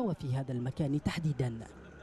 وفي هذا المكان تحديدا.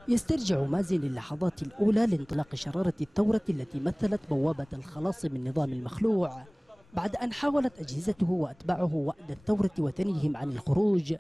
يسترجع مازن اللحظات الأولى لانطلاق شرارة الثورة التي مثلت بوابة الخلاص من نظام المخلوع بعد أن حاولت أجهزته وأتباعه وأد الثورة وثنيهم عن الخروج.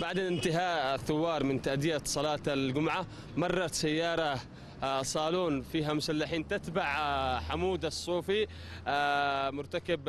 بعد انتهاء الثوار من تأدية صلاة الجمعة مرت سيارة آه، صالون فيها مسلحين تتبع آه، حمود الصوفي آه، مرتكب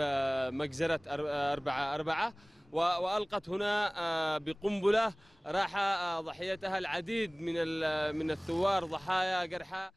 مجزرة أر- أربعة أربعة. و- وألقت هنا آه، بقنبلة راح آه، ضحيتها العديد من من الثوار ضحايا جرحى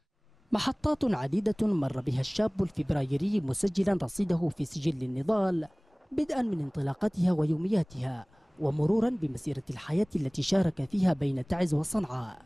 محطات عديدة مر بها الشاب الفبرايري مسجلا رصيده في سجل النضال بدءا من انطلاقاتها ويومياتها ومرورا بمسيرة الحياة التي شارك فيها بين تعز وصنعاء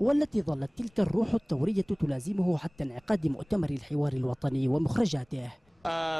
والتي ظلت تلك الروح الثورية تلازمه حتى انعقاد مؤتمر الحوار الوطني ومخرجاته.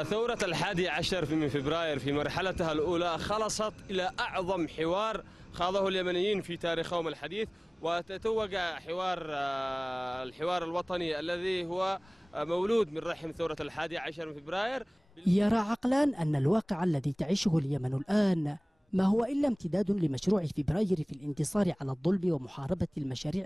ثورة الحادي عشر من فبراير في مرحلتها الأولى خلصت إلى أعظم حوار خاضه اليمنيين في تاريخهم الحديث وتتوج حوار آه، الحوار الوطني الذي هو آه، مولود من رحم ثورة الحادي عشر من فبراير. يرى عقلان أن الواقع الذي تعيشه اليمن الآن ما هو إلا امتداد لمشروع فبراير في الانتصار على الظلم ومحاربة المشاريع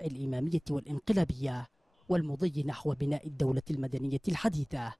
الإمامية والإنقلابية والمضي نحو بناء الدولة المدنية الحديثة.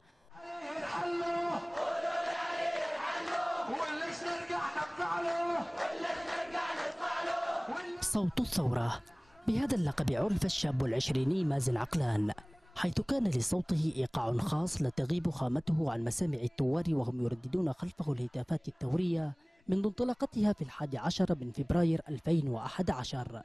صوت الثورة. بهذا اللقب عرف الشاب العشريني مازن عقلان حيث كان لصوته إيقاع خاص لا تغيب خامته عن مسامع الثوار وهم يرددون خلفه الهتافات الثورية منذ انطلاقتها في الحادي عشر من فبراير 2011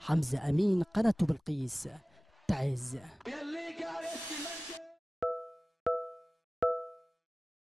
حمزة أمين قناة بلقيس. تعز.